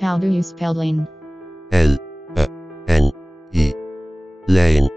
How do you spell lane? L A N E lane